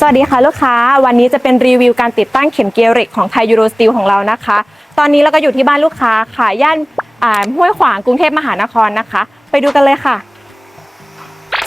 สวัสดีค่ะลูกค้า วันนี้จะเป็นรีวิวการติดตั้งเข็มเกียร์เหล็กของไทยยูโรสตีลของเรานะคะ ตอนนี้เราก็อยู่ที่บ้านลูกค้าค่ะย่านห้วยขวางกรุงเทพมหานครนะคะ ไปดูกันเลยค่ะ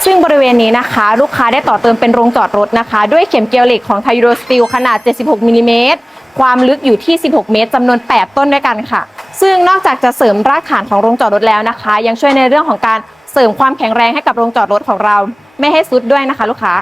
ซึ่งบริเวณนี้นะคะ ลูกค้าได้ต่อเติมเป็นโรงจอดรถนะคะ ด้วยเข็มเกลียวเหล็กของไทยูโรสตีลขนาด 76มิลลิเมตรความลึกอยู่ที่ 16 เมตรจำนวน 8 ต้นด้วยกันค่ะ ซึ่งนอกจากจะเสริมรากฐานของโรงจอดรถแล้วนะคะ ยังช่วยในเรื่องของการเสริมความแข็งแรงให้กับโรงจอดรถของเรา ไม่ให้ซุดด้วยนะคะ ลูกค้า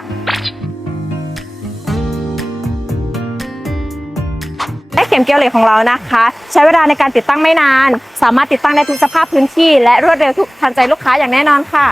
ข็มเกลียวเหล็กของเรานะคะ ใช้เวลาในการติดตั้งไม่นาน สามารถติดตั้งได้ทุกสภาพพื้นที่ และรวดเร็วทุกทันใจลูกค้าอย่างแน่นอนค่ะ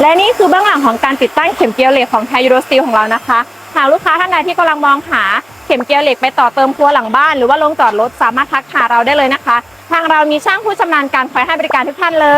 และนี่คือเบื้องหลังของการติดตั้งเข็มเกลียวเหล็กของไทยยูโรสตีลของเรานะคะ หากลูกค้าท่านใดที่กำลังมองหา เข็มเกลียวเหล็กไปต่อเติมครัวหลังบ้าน หรือว่าลงจอดรถสามารถทักหาเราได้เลยนะคะ ทางเรามีช่างผู้ชำนาญการคอยให้บริการทุกท่านเล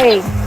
ย